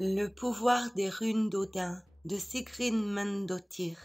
Le pouvoir des runes d'Odin de Sigrid Mundottir.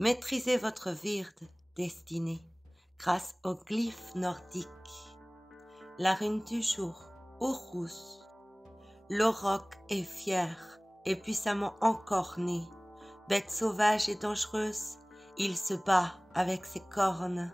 Maîtrisez votre virde destinée grâce aux glyphes nordiques. La rune du jour, Urus. L'auroch est fier et puissamment encore né. Bête sauvage et dangereuse, il se bat avec ses cornes.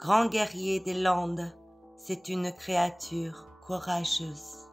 Grand guerrier des landes, c'est une créature courageuse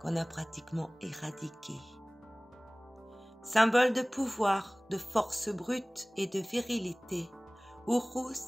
qu'on a pratiquement éradiqué. Symbole de pouvoir, de force brute et de virilité, Urus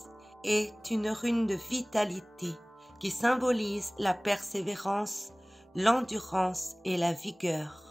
est une rune de vitalité qui symbolise la persévérance, l'endurance et la vigueur.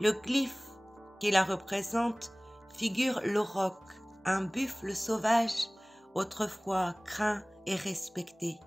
Le glyphe qui la représente figure l'auroch, un buffle sauvage autrefois craint et respecté.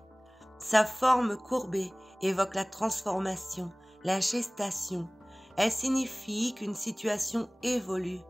Sa forme courbée évoque la transformation, la gestation, elle signifie qu'une situation évolue,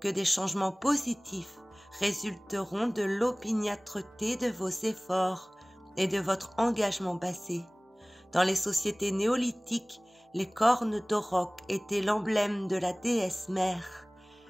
que des changements positifs résulteront de l'opiniâtreté de vos efforts et de votre engagement passé. Dans les sociétés néolithiques, les cornes d'auroch étaient l'emblème de la déesse mère.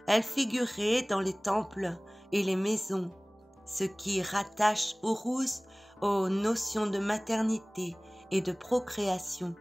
Elles figuraient dans les temples et les maisons, ce qui rattache Urus aux notions de maternité et de procréation.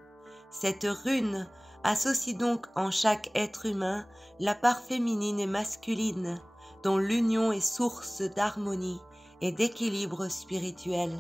Cette rune associe donc en chaque être humain la part féminine et masculine, dont l'union est source d'harmonie et d'équilibre spirituel.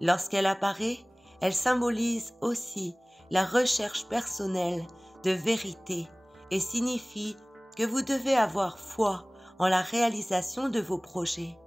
Lorsqu'elle apparaît, elle symbolise aussi la recherche personnelle de vérité et signifie que vous devez avoir foi en la réalisation de vos projets.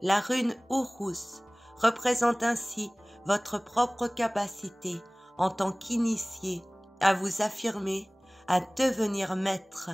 La rune Urus représente ainsi votre propre capacité en tant qu'initié à vous affirmer, à devenir maître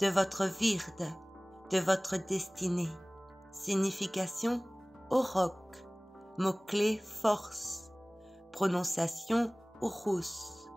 de votre virde, de votre destinée. Signification roc, mot-clé force, prononciation urus,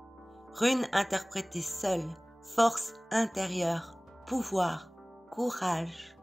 rune interprétée seule, force intérieure, pouvoir, courage.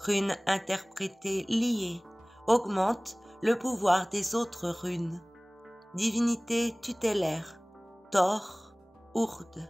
Rune interprétée liée augmente le pouvoir des autres runes divinité tutélaire, Thor, Ourde,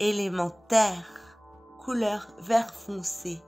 élémentaire, couleur vert foncé,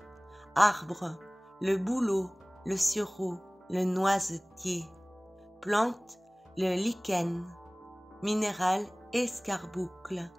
arbre, le bouleau, le sureau, le noisetier, plante, le lichen, minéral, escarboucle,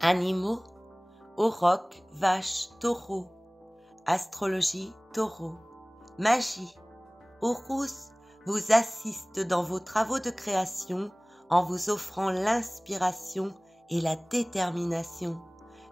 animaux, auroch, vache, taureau, astrologie, taureau, magie, Horus, vous assiste dans vos travaux de création en vous offrant l'inspiration et la détermination.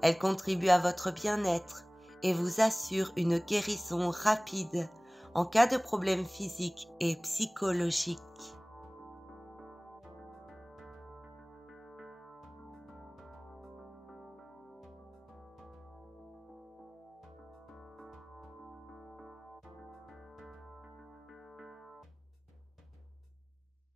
Elle contribue à votre bien-être et vous assure une guérison rapide en cas de problèmes physiques et psychologiques.